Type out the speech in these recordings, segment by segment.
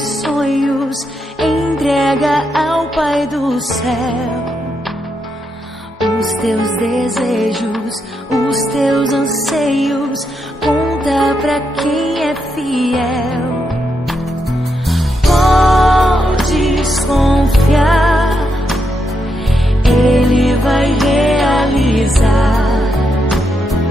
sonhos, entrega ao Pai do céu. Os teus desejos, os teus anseios, conta pra quem é fiel.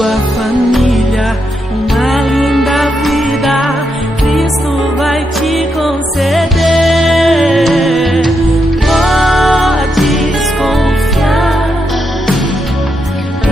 sua família uma linda vida. Cristo vai te conceder. Podes confiar,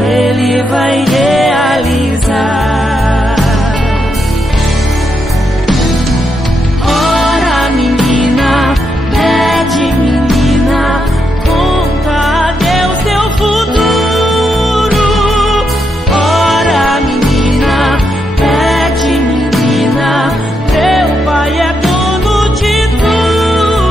Ele vai.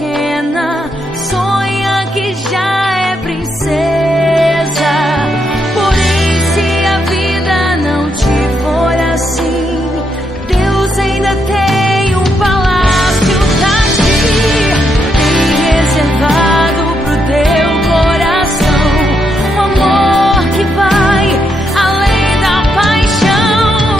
again.